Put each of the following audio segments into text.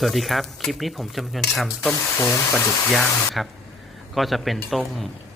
สวัสดีครับ คลิปนี้ผมจะมาชวนทำต้มโค้งปลาดุกย่างนะครับ ก็จะเป็นต้ม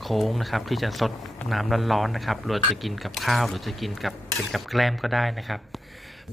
โค้งนะครับ ที่จะซดน้ำร้อนๆนะครับหรือจะกินกับข้าว หรือจะกินกับเป็นกับแกล้มก็ได้นะครับ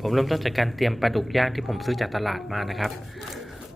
ผมเริ่มต้นจากการเตรียมปลาดุกย่างที่ผมซื้อจากตลาดมานะครับ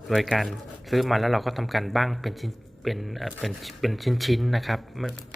โดยการซื้อมาแล้วเราก็ทำการบ้างเป็นชิ้นเป็นเอ่อเป็นเป็นชิ้นๆนะครับ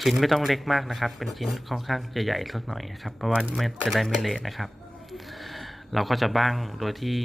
ชิ้นไม่ต้องเล็กมากนะครับ เป็นชิ้นค่อนข้างจะใหญ่สักหน่อยนะครับ เพราะว่าไม่จะได้ไม่เละนะครับ เราก็จะบ้างโดยที่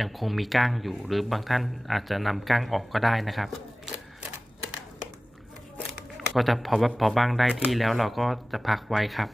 ยังคงมีก้างอยู่ หรือบางท่านอาจจะนำก้างออกก็ได้นะครับ ก็จะพอว่าพอบ้างได้ที่แล้วเราก็จะพักไว้ครับ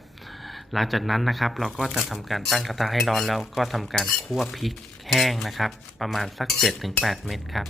หลังจากนั้นนะครับ เราก็จะทำการตั้งกระทะให้ร้อนแล้วก็ทำการคั่วพริกแห้งนะครับ ประมาณสัก 7-8 เม็ดครับ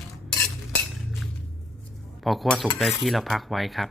พอคั่วสุกได้ที่เราพักไว้ครับ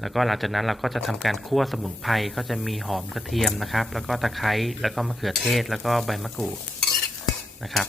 แล้วก็หลังจากนั้นเราก็จะทำการคั่วสมุนไพรก็จะมีหอมกระเทียมนะครับ แล้วก็ตะไคร้แล้วก็มะเขือเทศแล้วก็ใบมะกรูดนะครับ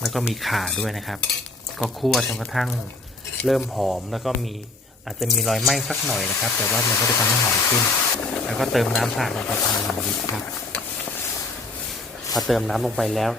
แล้วก็มีขาด้วยนะครับ ก็คั่วจนกระทั่งเริ่มหอมแล้วก็มีอาจจะมีรอยไหม้สักหน่อยนะครับ แต่ว่ามันก็จะทำให้หอมขึ้น แล้วก็เติมน้ำสะอาดลงไปประมาณหนึ่งลิตรครับ พอเติมน้ำลงไปแล้ว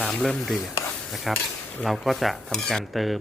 น้ำเริ่มเดือดนะครับ เราก็จะทำการเติม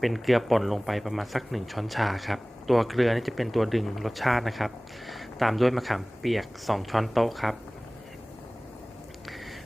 เป็นเกลือป่นลงไปประมาณสักหนึ่งช้อนชาครับ ตัวเกลือนี่จะเป็นตัวดึงรสชาตินะครับ ตามด้วยมะขามเปียก 2 ช้อนโต๊ะครับ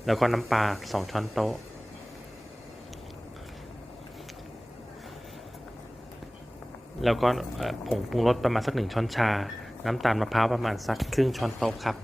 แล้วก็น้ำปลา 2 ช้อนโต๊ะ แล้วก็ผงปรุงรสประมาณสักหนึ่งช้อนชา น้ำตาลมะพร้าวประมาณสักครึ่งช้อนโต๊ะครับ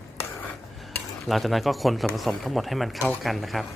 หลังจากนั้นก็คนส่วนผสมทั้งหมดให้มันเข้ากันนะครับ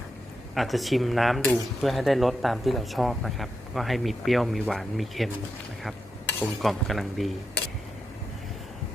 อาจจะชิมน้ำดูเพื่อให้ได้รสตามที่เราชอบนะครับ ก็ให้มีเปรี้ยวมีหวานมีเค็มนะครับกลมกล่อมกำลังดี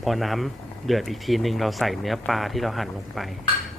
พอน้ำเดือดอีกทีหนึ่งเราใส่เนื้อปลาที่เราหั่นลงไป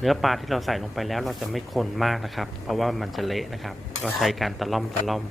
เนื้อปลาที่เราใส่ลงไปแล้วเราจะไม่คนมากนะครับ เพราะว่ามันจะเละนะครับ ก็ใช้การตะล่อมตะล่อม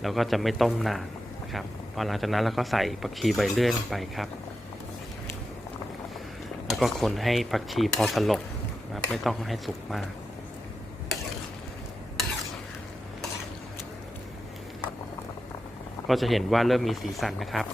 แล้วก็จะไม่ต้มนาน ครับพอหลังจากนั้นเราก็ใส่ผักชีใบเลื่อยลงไปครับ แล้วก็คนให้ผักชีพอสลบนะครับไม่ต้องให้สุกมากก็จะเห็นว่าเริ่มมีสีสันนะครับ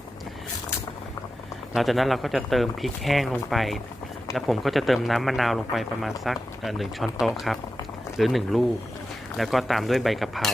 หลังจากนั้นเราก็จะเติมพริกแห้งลงไป แล้วผมก็จะเติมน้ำมะนาวลงไปประมาณสักหนึ่งช้อนโต๊ะครับ หรือหนึ่งลูก แล้วก็ตามด้วยใบกะเพรา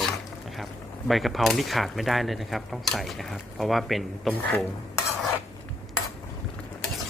นะครับ ใบกะเพรานี่ขาดไม่ได้เลยนะครับ ต้องใส่นะครับ เพราะว่าเป็นต้มโค้ง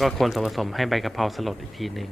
ก็คนส่วนผสมให้ใบกะเพราสลดอีกทีหนึ่ง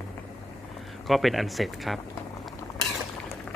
ก็เป็นอันเสร็จครับ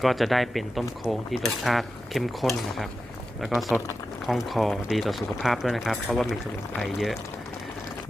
ก็จะได้เป็นต้มโค้งที่รสชาติเข้มข้นนะครับ แล้วก็สดคล่องคอดีต่อสุขภาพด้วยนะครับ เพราะว่ามีสมุนไพรเยอะ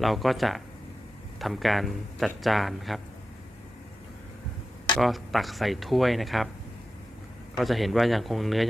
เราก็จะทำการจัดจานครับ ก็ตักใส่ถ้วยนะครับ ก็จะเห็นว่ายังคงเนื้อ